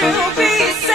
to be